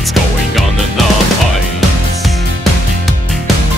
What's going on in our minds.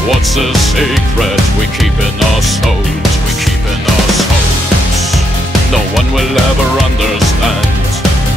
What's the secret we keep in our souls? We keep in our souls. No one will ever understand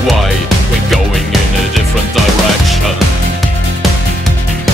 Why we're going in a different direction.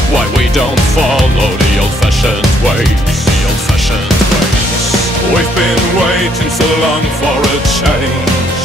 Why we don't follow the old-fashioned ways. The old-fashioned ways. We've been waiting so long for a change.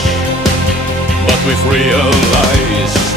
But we've realized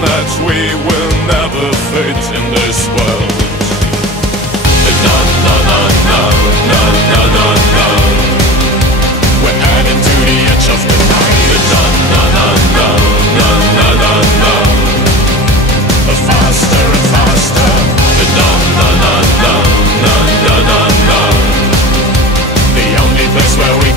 That we will never fit in this world. No, no, no, no,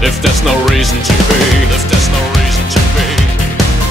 If there's no reason to be. If there's no reason to be.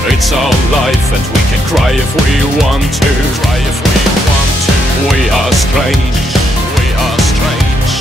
It's our life and we can cry if we want to. Cry if we want to. We are strange. We are strange.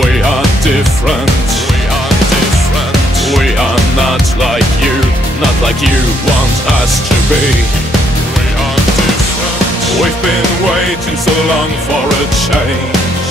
We are different. We are different. We are not like you. Not like you want us to be. We are different. We've been waiting so long for a change.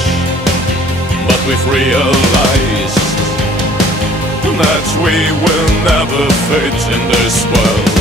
But we've realized That we will never fit in this world